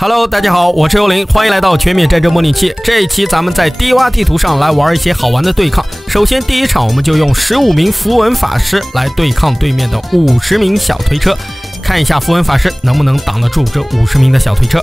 Hello，大家好，我是幽灵，欢迎来到全面战争模拟器。这一期咱们在低洼地图上来玩一些好玩的对抗。首先第一场，我们就用十五名符文法师来对抗对面的五十名小推车，看一下符文法师能不能挡得住这五十名的小推车。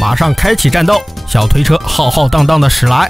马上开启战斗，小推车浩浩荡荡的驶来，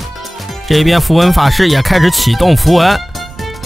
这边符文法师也开始启动符文。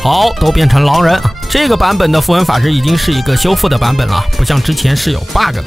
好，都变成狼人。这个版本的符文法师已经是一个修复的版本了，不像之前是有 bug 的。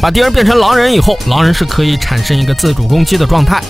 把敌人变成狼人以后，狼人是可以产生一个自主攻击的状态。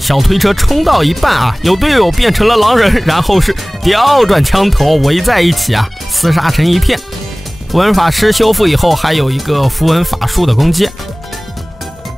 小推车冲到一半啊，有队友变成了狼人，然后是调转枪头围在一起啊，厮杀成一片。符文法师修复以后，还有一个符文法术的攻击，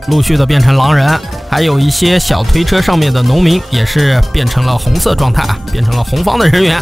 陆续的变成狼人，还有一些小推车上面的农民也是变成了红色状态啊，变成了红方的人员。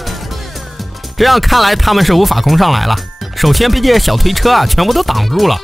这样看来，他们是无法攻上来了。首先被这些小推车啊，全部都挡住了，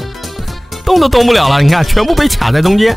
动都动不了了。你看，全部被卡在中间，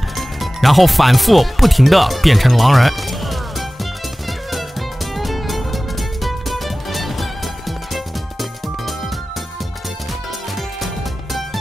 然后反复不停的变成狼人。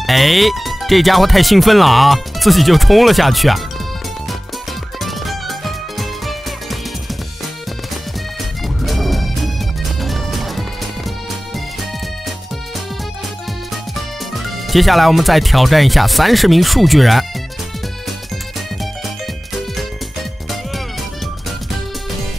哎，这家伙太兴奋了啊，自己就冲了下去啊！接下来我们再挑战一下三十名数据人。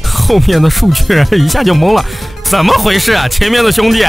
后面的数据人一下就懵了，怎么回事啊？前面的兄弟，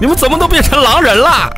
你们怎么都变成狼人了？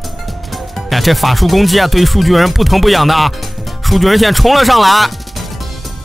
呀，这法术攻击啊，对数据人不疼不痒的啊！数据人现在冲了上来，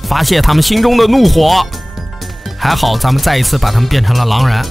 发泄他们心中的怒火。还好咱们再一次把他们变成了狼人。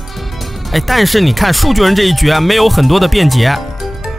哎，但是你看数据人这一局啊，没有很多的便捷。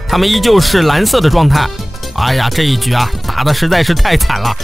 他们依旧是蓝色的状态，哎呀，这一局啊打的实在是太惨了。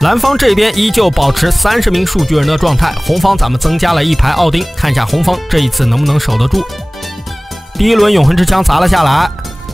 蓝方这边依旧保持三十名数据人的状态，红方咱们增加了一排奥丁，看一下红方这一次能不能守得住。第一轮永恒之枪砸了下来，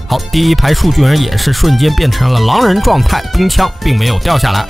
好，第一排数据人也是瞬间变成了狼人状态，冰枪并没有掉下来。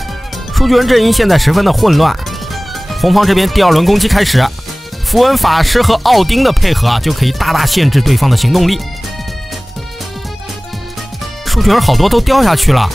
数据人阵营现在十分的混乱，红方这边第二轮攻击开始，符文法师和奥丁的配合啊就可以大大限制对方的行动力。数据人好多都掉下去了，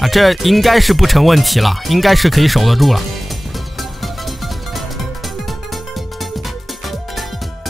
啊，这应该是不成问题了，应该是可以守得住了。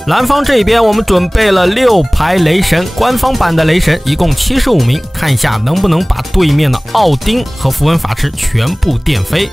蓝方这边我们准备了六排雷神，官方版的雷神一共七十五名，看一下能不能把对面的奥丁和符文法师全部电飞。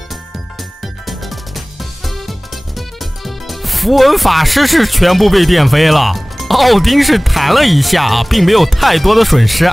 符文法师是全部被电飞了。奥丁是弹了一下啊，并没有太多的损失。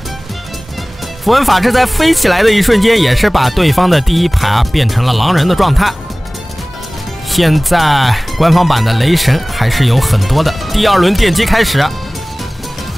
符文法师在飞起来的一瞬间，也是把对方的第一排啊变成了狼人的状态。现在官方版的雷神还是有很多的。第二轮电击开始，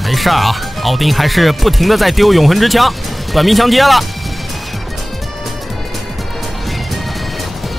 没事儿啊，奥丁还是不停的在丢永恒之枪，短兵相接了。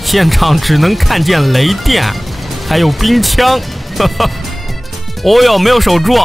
现场只能看见雷电，还有冰枪。哈哈。哦哟，没有守住，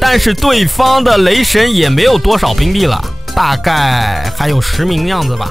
但是对方的雷神也没有多少兵力了，大概还有十名样子吧。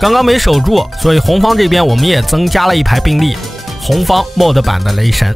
刚刚没守住，所以红方这边我们也增加了一排兵力，红方 mod 版的雷神。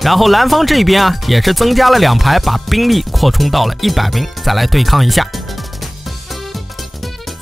然后蓝方这边啊，也是增加了两排，把兵力扩充到了一百名，再来对抗一下。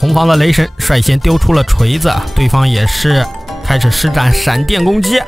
红方的雷神率先丢出了锤子，对方也是开始施展闪电攻击。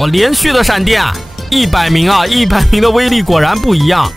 我连续的闪电，一百名啊，一百名的威力果然不一样。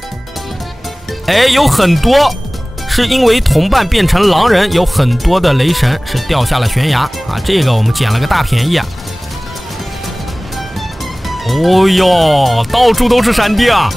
哎，有很多是因为同伴变成狼人，有很多的雷神是掉下了悬崖啊，这个我们捡了个大便宜啊。哦哟，到处都是闪电啊，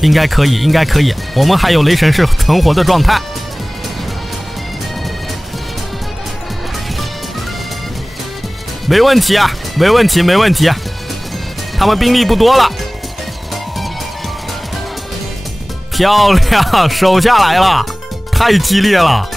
应该可以，应该可以，我们还有雷神是存活的状态。没问题啊，没问题，没问题。他们兵力不多了，漂亮，守下来了，太激烈了。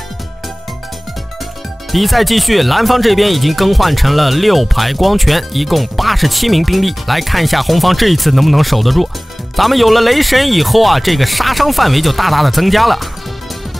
比赛继续，蓝方这边已经更换成了六排光拳，一共八十七名兵力。来看一下红方这一次能不能守得住。咱们有了雷神以后啊，这个杀伤范围就大大的增加了。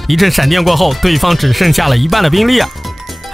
一阵闪电过后，对方只剩下了一半的兵力啊。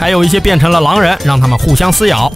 还有一些变成了狼人让他们互相撕咬。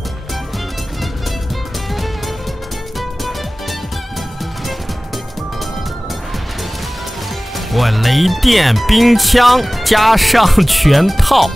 我雷电冰枪加上拳套。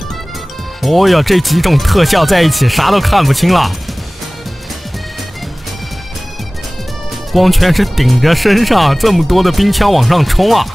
哦哟这几种特效在一起啥都看不清了。光圈是顶着身上这么多的冰枪往上冲啊。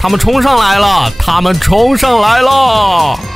他们冲上来了他们冲上来了。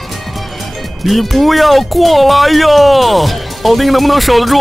你不要过来哟！奥丁能不能守得住？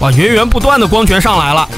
哇，源源不断的光拳上来了，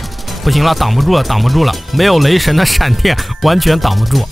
不行了，挡不住了，挡不住了，没有雷神的闪电，完全挡不住。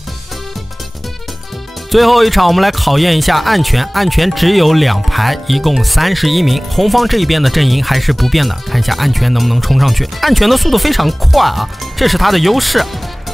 最后一场，我们来考验一下暗拳。暗拳只有两排，一共三十一名。红方这一边的阵营还是不变的，看一下暗拳能不能冲上去。暗拳的速度非常快啊，这是他的优势。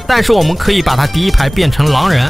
但是我们可以把他第一排变成狼人，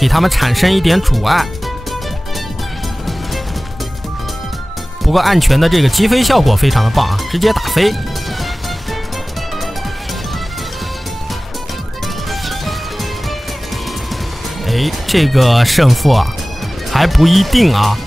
给他们产生一点阻碍。不过暗拳的这个击飞效果非常的棒啊，直接打飞。哎，这个胜负啊，还不一定啊。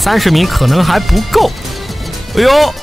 三十名可能还不够。哎呦，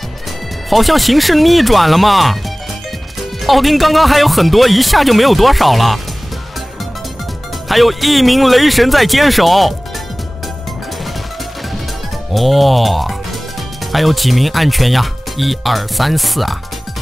好像形势逆转了嘛。奥丁刚刚还有很多，一下就没有多少了。还有一名雷神在坚守。哦，还有几名暗拳呀？一二三四啊，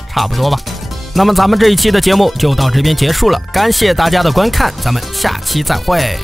差不多吧。那么咱们这一期的节目就到这边结束了，感谢大家的观看，咱们下期再会。